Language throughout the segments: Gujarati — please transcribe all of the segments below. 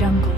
jungle.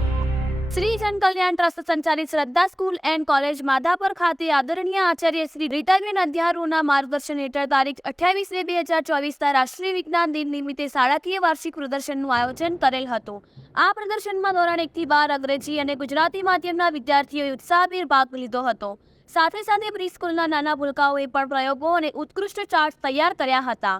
શ્રી જન કલ્યાણ ટ્રસ્ટ સંચાલિત શ્રદ્ધા સ્કૂલ એન્ડ કોલેજ માધાપર ખાતે આદરણીય આચાર્ય શ્રી રીટાબેન અધ્યારૂના માર્ગદર્શન હેઠળ તારીખ અઠ્યાવીસ બે બે હજાર ચોવીસના રાષ્ટ્રીય વિજ્ઞાન દિન નિમિત્તે શાળાકીય વાર્ષિક પ્રદર્શનનું આયોજન કરેલ હતું. આ પ્રદર્શનમાં ધોરણ એકથી બાર અંગ્રેજી અને ગુજરાતી માધ્યમના વિદ્યાર્થીઓએ ઉત્સાહભેર ભાગ લીધો હતો. સાથે સાથે પ્રી સ્કૂલના નાના ભૂલકાઓએ પણ પ્રયોગો અને ઉત્કૃષ્ટ ચાર્ટ તૈયાર કર્યા હતા.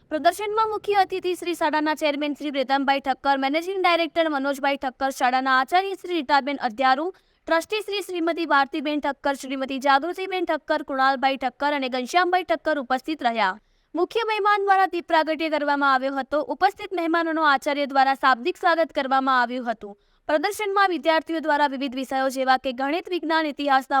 પ્રદર્શનમાં મુખ્ય અતિથિ શ્રી શાળાના chairman Shri Pritambhai Thakkar, managing director Manojbhai Thakkar, શાળાના આચાર્ય શ્રી રીતાબેન અધ્યારુ, ટ્રસ્ટી શ્રી શ્રીમતી ભારતીબેન ઠક્કર, શ્રીમતી જાગૃતિબેન ઠક્કર, કુણાલભાઈ ઠક્કર અને ઘનશ્યામભાઈ ઠક્કર ઉપસ્થિત રહ્યા. મુખ્ય મહેમાન દ્વારા દીપ પ્રાગટ્ય કરવામાં આવ્યો હતો. ઉપસ્થિત મહેમાનોનો આચાર્ય દ્વારા શાબ્દિક સ્વાગત કરવામાં આવ્યું હતું. પ્રદર્શનમાં વિદ્યાર્થીઓ દ્વારા વિવિધ વિષયો જેવા કે ગણિત, વિજ્ઞાન, ઇતિહાસના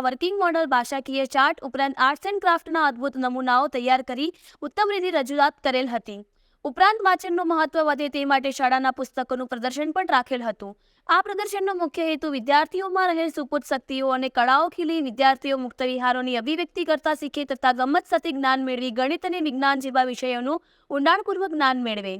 વર્કિંગ મોડલ, ભાષાકીય ચાર્ટ ઉપરાંત આર્ટ્સ એન્ડ ક્રાફ્ટના અદ્ભુત નમૂનાઓ તૈયાર કરી ઉત્તમ રીતે રજૂઆત કરેલ હતી. ઉપરાંત વાંચનનું મહત્વ વધે તે માટે શાળાના પુસ્તકોનું પ્રદર્શન પણ રાખેલ હતું. આ પ્રદર્શનનો મુખ્ય હેતુ વિદ્યાર્થીઓમાં રહેલ સુપુત શક્તિઓ અને કળાઓ ખીલી વિદ્યાર્થીઓ મુક્ત વિહારોની અભિવ્યક્તિ કરતા શીખે તથા ગમત સતી જ્ઞાન મેળવી ગણિત અને વિજ્ઞાન જેવા વિષયોનું ઊંડાણપૂર્વક જ્ઞાન મેળવે.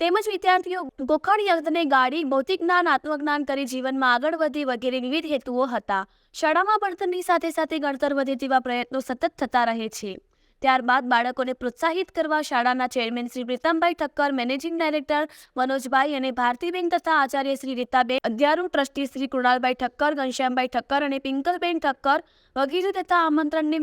તેમજ વિદ્યાર્થીઓ ગોખણ યજ્ઞને ગાડી, ભૌતિક જ્ઞાન, આત્મજ્ઞાન કરી જીવનમાં આગળ વધે વગેરે વિવિધ હેતુઓ હતા. શાળામાં ભણતરની સાથે સાથે ગણતર વધે તેવા પ્રયત્નો સતત થતા રહે છે. ત્યારબાદ બાળકોને પ્રોત્સાહિત કરવા શાળાના chairman Shri Pritambhai Thakkar, managing director Manojbhai અને ભારતીબેન તથા આચાર્ય શ્રી રીતાબેન અધ્યારુ ટ્રસ્ટી શ્રી કૃણાલભાઈ ઠક્કર, ઘનશ્યામભાઈ ઠક્કર અને પિંકલબેન ઠક્કર વગેરે તથા આમંત્રણને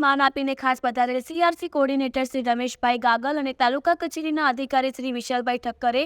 માન આપીને ખાસ પધારેલ સીઆરસી કોર્ડિનેટર શ્રી રમેશભાઈ ગાગલ અને તાલુકા કચેરીના અધિકારી શ્રી વિશાલભાઈ ઠક્કરે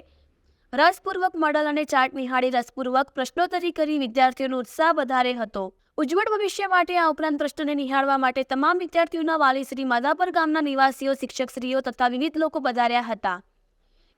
રસપૂર્વક મોડલ અને ચાર્ટ નિહાળી રસપૂર્વક પ્રશ્નોત્તરી કરી વિદ્યાર્થીઓનો ઉત્સાહ વધારે હતો. ઉજ્જવળ ભવિષ્ય માટે આ ઉપરાંત પ્રશ્નને નિહાળવા માટે તમામ વિદ્યાર્થીઓના વાલી શ્રી માધાપર ગામના નિવાસીઓ, શિક્ષકશ્રીઓ તથા વિવિધ લોકો પધાર્યા હતા.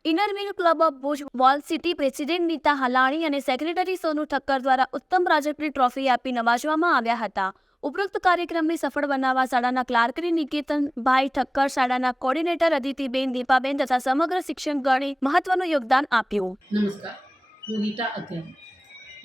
Inner Wheel Club of Bhuj wall city president Nita Halani અને સેક્રેટરી સોનુ ઠક્કર દ્વારા ઉત્તમ પ્રોજેક્ટની ટ્રોફી આપી નવાજવામાં આવ્યા હતા. ઉપરોક્ત કાર્યક્રમને સફળ બનાવવા શાળાના ક્લાર્કરી નિકેતનભાઈ ઠક્કર, શાળાના કોર્ડિનેટર અદિતિબેન દીપાબેન તથા સમગ્ર શિક્ષકગણે મહત્વનું યોગદાન આપ્યું. નમસ્કાર. હું નીતા અત્યારે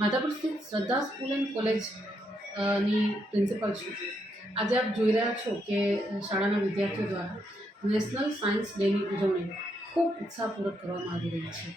માધાપુર સ્થિત શ્રદ્ધા સ્કૂલ એન્ડ કોલેજ ની પ્રિન્સિપલ છું. આજે આપ જોઈ રહ્યા છો કે શાળાના વિદ્યાર્થીઓ દ્વારા નેશનલ સાયન્સ ડેની ઉજવણી ખૂબ ઉત્સાહપૂર્વક કરવામાં આવી રહી છે.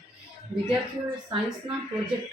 વિદ્યાર્થીઓએ સાયન્સના પ્રોજેક્ટ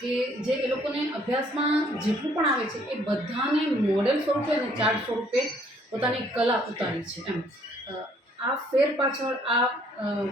કે જે એ લોકોને અભ્યાસમાં જેટલું પણ આવે છે, એ બધાને મોડેલ સ્વરૂપે અને ચાર્ટ સ્વરૂપે પોતાની કલા ઉતારી છે. એમ. આ ફેર પાછળ, આ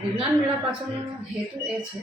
વિજ્ઞાન મેળા પાછળનો હેતુ એ છે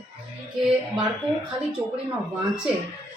કે બાળકો ખાલી ચોપડીમાં વાંચે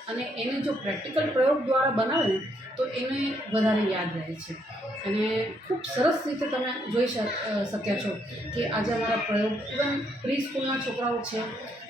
અને એને જો પ્રેક્ટિકલ પ્રયોગ દ્વારા બનાવે ને તો એને વધારે યાદ રહે છે. અને ખૂબ સરસ રીતે તમે જોઈ શક- શક્યા છો કે આજે અમારા પ્રયોગ ઇવન પ્રી સ્કૂલના છોકરાઓ છે,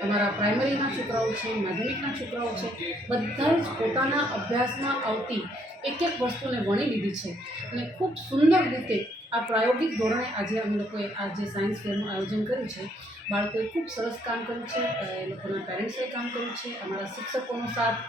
અમારા પ્રાઇમરીના છોકરાઓ છે, માધ્યમિકના છોકરાઓ છે બધા જ પોતાના અભ્યાસમાં આવતી એક એક વસ્તુને વણી લીધી છે. અને ખૂબ સુંદર રીતે આ પ્રાયોગિક ધોરણે આજે અમે લોકોએ આ જે સાયન્સ ફેરનું આયોજન કર્યું છે, બાળકોએ ખૂબ સરસ કામ કર્યું છે એ લોકોના પેરેન્ટ્સે કામ કર્યું છે, અમારા શિક્ષકોનો સાથ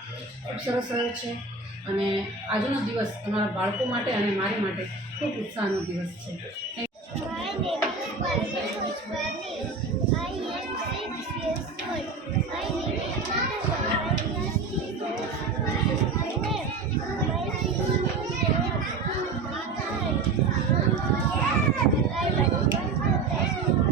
ખૂબ સરસ રહ્યો છે અને આજનો દિવસ અમારા બાળકો માટે અને મારી માટે ખૂબ ઉત્સાહનો દિવસ છે.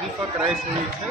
દીપક રાયસોની છે.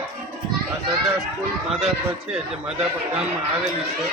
આ સરદાર સ્કૂલ માધાપર છે, જે માધાપર ગામમાં આવેલી છે.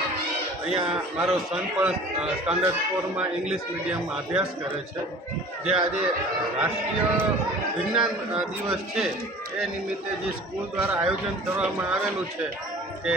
અહીંયા મારો સન પણ સ્ટાન્ડર્ડ ફોરમાં ઇંગ્લિશ મીડિયમમાં અભ્યાસ કરે છે. જે આજે રાષ્ટ્રીય વિજ્ઞાન દિવસ છે, એ નિમિત્તે જે સ્કૂલ દ્વારા આયોજન કરવામાં આવેલું છે કે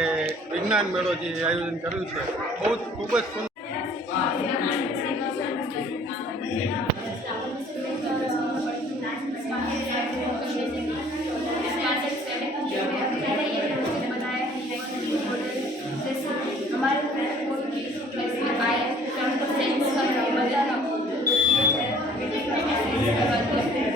વિજ્ઞાન મેળો જે આયોજન કર્યું છે, બહુ ખૂબ જ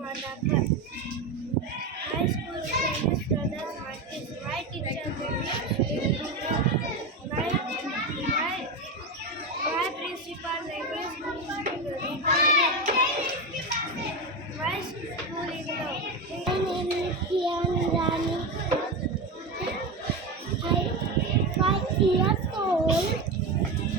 Thank you.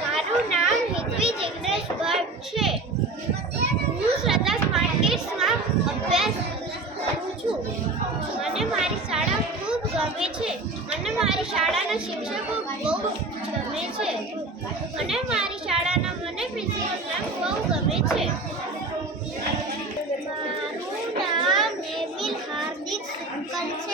મારું નામ હિતવી જિગ્નેશ છે. હું શ્રદ્ધા સ્માર્ટ અભ્યાસ કરું છું. મને મારી શાળા ખૂબ ગમે છે. અને મારી શાળાના શિક્ષકો બહુ ગમે છે. અને મારી શાળાના મને પ્રિન્સિપલ મેમ બહુ ગમે છે.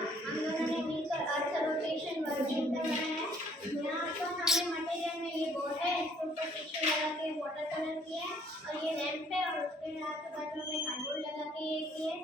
हमने मिलकर अर्थ रोटेशन वर्कशीट बनाया है यहाँ पर हमें मटेरियल में ये बोर्ड है इसके ऊपर टिश्यू लगा के वाटर कलर किया है और ये लैंप है और उसके आजू बाजू में कार्डबोर्ड लगा के ये किए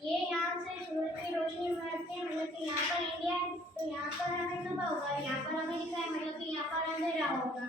ये यहाँ से सूरज की रोशनी मारते हैं मतलब कि यहाँ पर इंडिया है तो यहाँ पर हमें सुबह होगा यहाँ पर अमेरिका है मतलब कि यहाँ पर अंधेरा होगा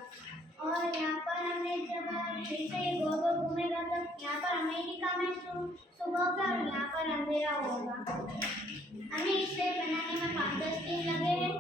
और यहाँ पर हमें जब फिर से ये गोल गोल घूमेगा तब यहाँ पर अमेरिका में सु- सुबह होगा और यहाँ पर अंधेरा होगा हमें इसे बनाने में पाँच दस दिन लगे हैं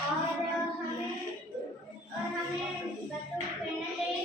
और हमें और हमें बच्चों को कहना चाहिए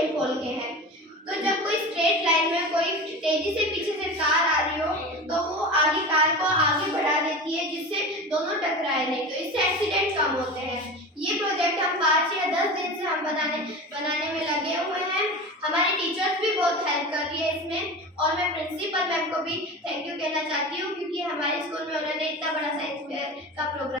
तेज़ी से पीछे से कार आ रही हो तो वो आगे कार को आगे बढ़ा देती है, जिससे दोनों टकराए नहीं। तो इससे एक्सीडेंट कम होते हैं। ये प्रोजेक्ट हम पाँच या दस दिन से हम बनाने बनाने में लगे हुए हैं। हमारे टीचर्स भी बहुत हेल्प कर रही है इसमें। और मैं प्रिंसिपल मैम को भी थैंक यू कहना चाहती हूँ, क्योंकि हमारे स्कूल में उन्होंने इतना बड़ा साइंस फेयर का प्रोग्राम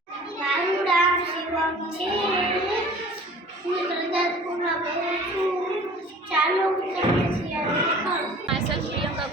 चार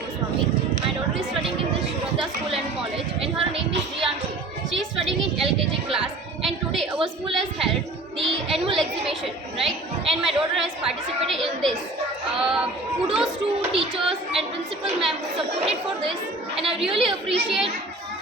Goswami. My daughter is studying in the Shraddha School and College and her name is Riyanshi. She is studying in LKG class and today our school has held the annual exhibition, right? And my daughter has participated in this. Uh, kudos to teachers and principal ma'am who supported for this and I really appreciate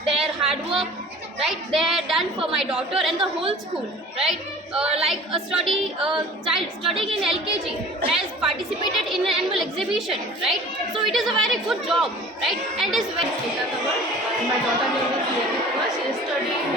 their hard work right they done for my daughter and the whole school right? Uh, like a study uh, child studying in lkg has participated in an annual exhibition right? So it is a very good job right? And is very My daughter name is She is studying.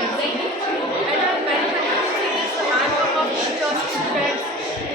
And I'm very happy to see this hard work of teachers,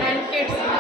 and kids